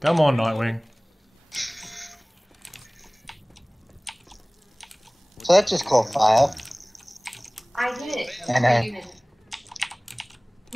Come on, Nightwing. So that just caught fire. I did it. I know.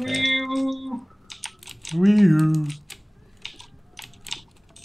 You Wee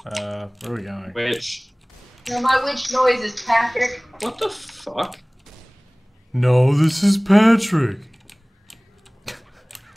Uh, where are we going? Witch. No, my witch noise is Patrick. What the fuck? No, this is Patrick.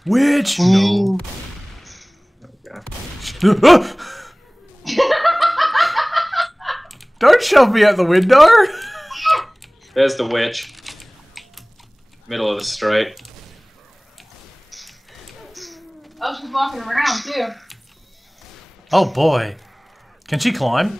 Witch? No. Okay. Don't shove me out the window. There's the witch. Middle of the street. Oh, she's walking around too. Oh boy. Can she climb?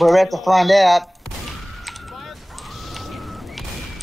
We're about to find out.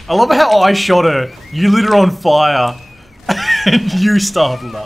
I love how I shot her. You lit her on fire. and you startled her.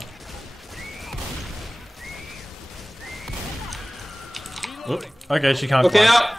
Oop, Okay, she can't Look climb. out!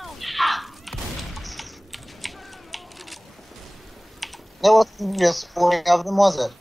That wasn't real sporting of them, was it?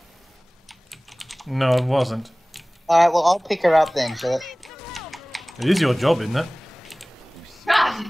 No, it wasn't. Alright, well, I'll pick her up then, shall it? It is your job, isn't it? God.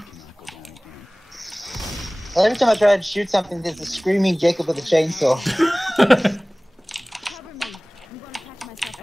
Well, every time I try to shoot something, there's a screaming Jacob with a chainsaw. Cover me. I'm gonna catch myself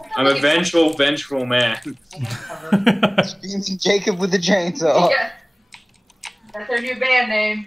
up. I'm a vengeful, vengeful man. screaming Jacob with the chainsaw. Yeah. That's their new band name.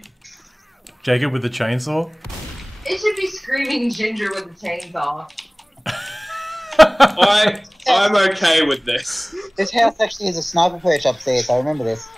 Jacob with the chainsaw. It should be Screaming Ginger with the chainsaw. I I'm okay with this. This house actually has a sniper perch upstairs, I remember this.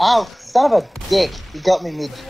Oh, son of a dick. He got me mid.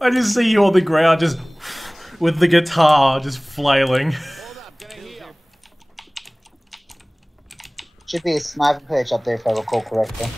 I just see you on the ground, just with the guitar, just flailing. Should be a sniper perch up there if I recall correctly.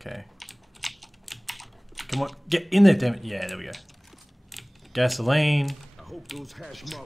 Okay. Come on, get in there, damn it. Yeah, there we go. Gasoline,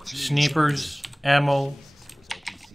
snipers, ammo.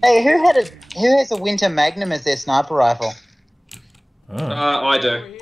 Hey, who had a who has a winter magnum as their sniper rifle? Oh. Uh, I do.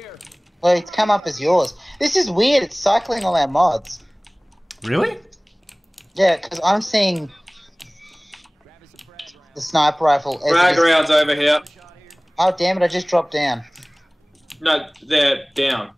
Well, it's come up as yours. This is weird. It's cycling all our mods. Really? Yeah, because I'm seeing the sniper rifle. As Frag it is- rounds over here. oh damn it! I just dropped down. No, they're down.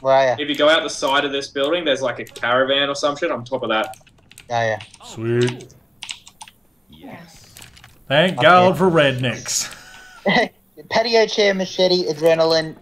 Where are you? If you go out the side of this building, there's like a caravan or some shit on top of that. Oh yeah. Sweet. Yes. Thank Okay. God for rednecks. Patio chair, machete, adrenaline,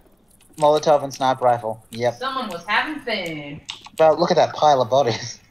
Molotov, and sniper rifle. Yep. Someone was having fun. But look at that pile of bodies.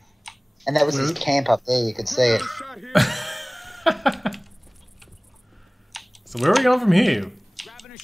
And that was his camp up there. You could see it. so where are we going from here?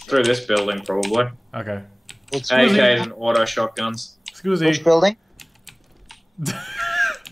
Through this building, probably. Okay. Which, AKs and auto shotguns. which building?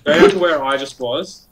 Go to where I just was.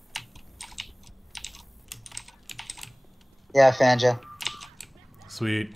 Yeah, I found you. Sweet.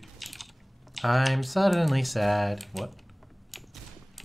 I'm suddenly sad. What?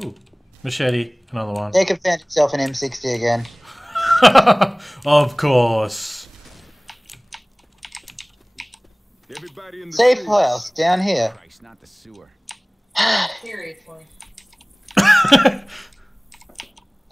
Ooh. Machete. Another one. Jacob found himself an M60 again. of course. Everybody in the Safe streets. house down here. Christ, not the sewer. Seriously.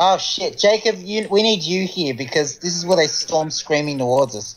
Oh shit, Jacob, you, we need you here because this is where they storm screaming towards us.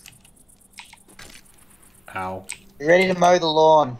Ow. You ready to mow the lawn?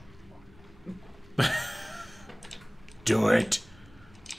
Do it.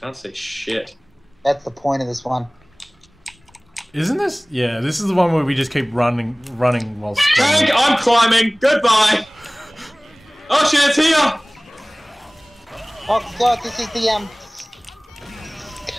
Can't say shit. That's the point of this one. Isn't this? Yeah, this is the one where we just keep running, running while Tank, screaming. I'm climbing. Goodbye. Oh shit, it's here. Oh god, this is the um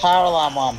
car alarm one.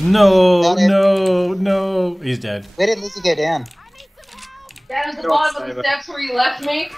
No, no, no. He's dead. Where did Lizzie go down? That was the bottom of the steps where you left me.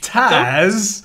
Taz.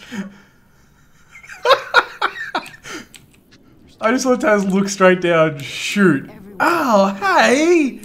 I just saw Taz look straight down, shoot. Oh, hey.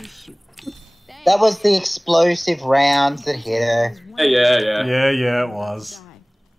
That was the explosive rounds that hit her. Yeah, yeah, yeah. Yeah, yeah, it was.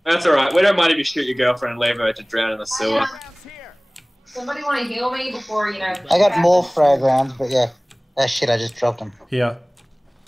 That's alright. We don't mind if you shoot your girlfriend and leave her to drown in the sewer. Somebody want to heal me before you know? I got more frag rounds, but yeah. That shit, I just dropped them.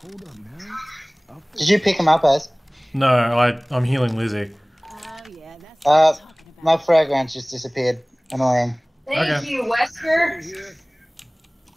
Here. Did you pick him up, Az? No, I, I'm healing Lizzie. Oh yeah, that's Uh, what I'm talking about. My frag rounds just disappeared. Annoying. Thank Okay. you, Wesker.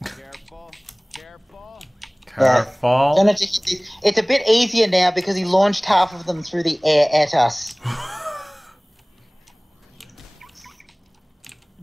Careful. Careful. Careful. Don't have to hit the- It's a bit easier now because he launched half of them through the air at us.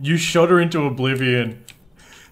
You shot her into oblivion.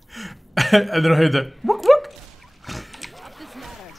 and then I heard the whook whook. This matter.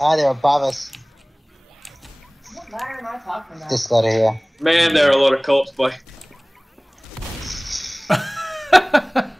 Ah, they're above us. What ladder am I talking about? This ladder here. Man, there are a lot of corpse boy.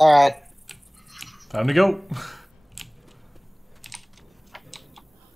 Alright. Time to go.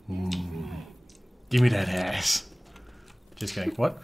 Mm. Give me that ass. Just kidding. What?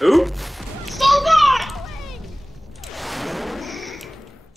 Ooh.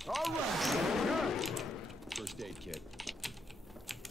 All right. First aid kit.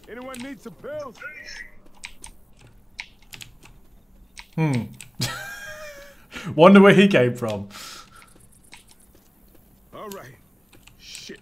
Anyone need some pills? Hmm. Wonder where he came from. All right. Shit.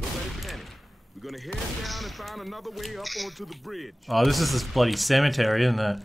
Nobody panic. We're gonna head down and find another way up onto the bridge. Oh, this is this bloody cemetery, isn't it?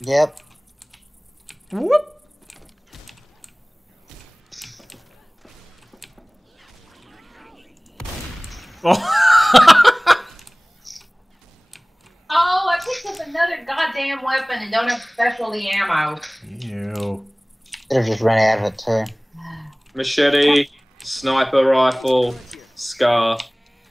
Yep. Whoop. Oh. Oh, I picked up another goddamn weapon and don't have specialty ammo. Ew. Could have just run out of it too. Machete, sniper rifle, scar.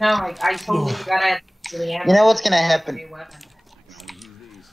No, I, I totally forgot I had ammo. You know what's gonna happen?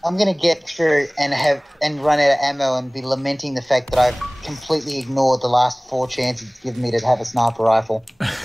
I'm gonna get through and have and run out of ammo and be lamenting the fact that I've completely ignored the last four chances given me to have a sniper rifle.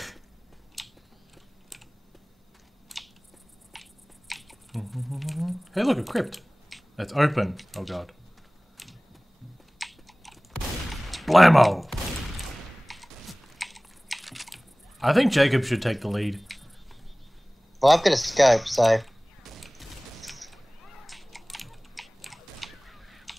Hey, look, a crypt. That's open. Oh god. Blammo! I think Jacob should take the lead. Well, I've got a scope, so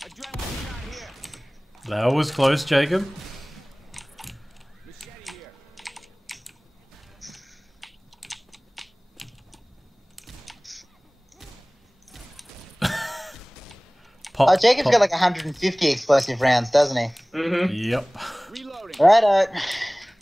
Adrenaline shot here. That was close, Jacob. Pop, oh, Jacob's pop. got like 150 explosive rounds, doesn't he? Mm-hmm. Yep. Reloading. Righto.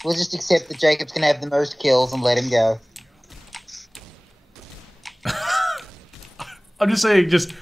We'll just accept that Jacob's gonna have the most kills and let him go. I'm just saying, just.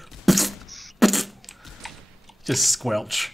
Just squelch.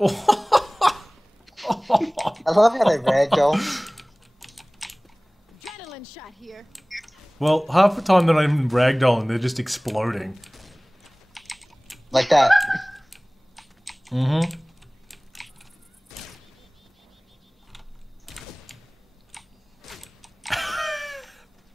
I love how they ragdoll. Adrenaline shot here. Well, half the time they're not even ragdolling, they're just exploding. like that. Mm-hmm.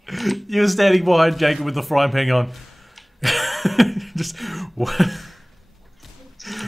you were standing behind Jacob with the frying pan on. just what?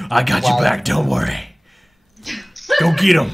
I got Wow. your back. Don't worry. Go get him.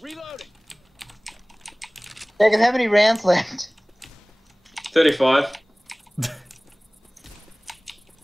Reloading. Jacob, how many rounds left? 35.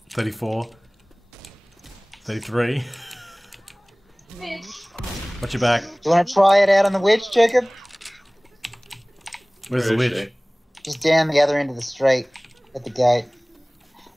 34. 33. Bitch. Watch your back. Do you want to try it out on the wedge, Jacob? Where's Where the is witch? Just down the other end of the street at the gate.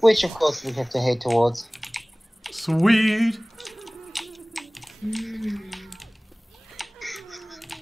Which, of course, we have to head towards. Sweet.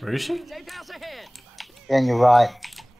Where is she? Safe house ahead. And you're right.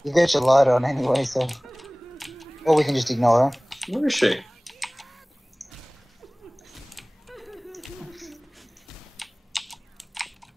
You got your light on anyway, so. Or we can just ignore her. Where is she?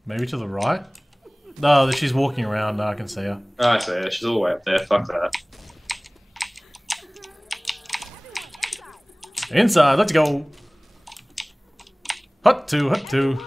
Maybe to the right? No, she's walking around. No, I can see her. Oh, I see her. She's all the way up there. Fuck that. Inside, let's go. Hut two, hut two.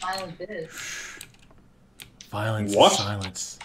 Silent bitch. Violence What? silence.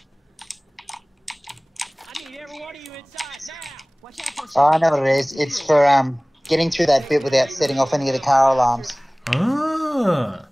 I need every one of you inside now. Watch out for Oh, I know what it is. It's for um getting through that bit without setting off any of the car alarms. Ah.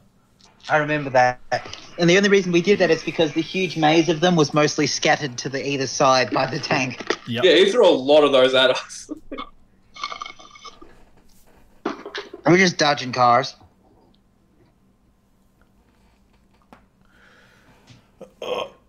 I remember that. And the only reason we did that is because the huge maze of them was mostly scattered to the either side by the tank. Yep. Yeah, he threw a lot of those at us. We're just dodging cars.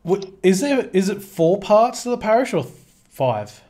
What, is there? Is it four parts to the parish or five?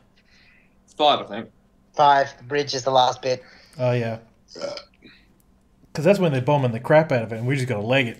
It's five, I think. Five. The bridge is the last bit. Oh yeah. Because that's when they're bombing the crap out of it, and we just gotta leg it.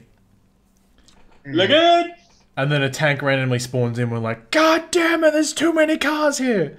Look at And then a tank randomly spawns in. We're like, God damn it! There's too many cars here.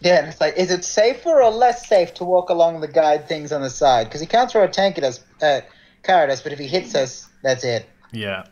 Yeah, and it's like, is it safer or less safe to walk along the guide things on the side? Because he can't throw a tank at us, uh, car at us, but if he hits us, that's it. Yeah.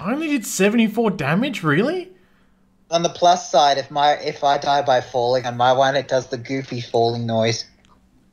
I only did 74 damage, really? On the plus side, if my if I die by falling on my one, it does the goofy falling noise.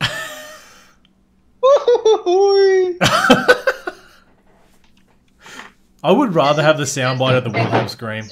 I would rather have the soundbite of the Wilhelm scream.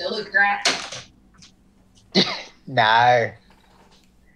No.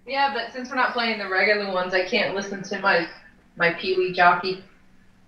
Yeah, but since we're not playing the regular ones, I can't listen to my my Pee Wee jockey.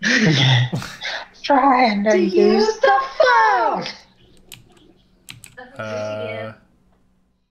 Try and use the phone. Uh,